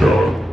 Production.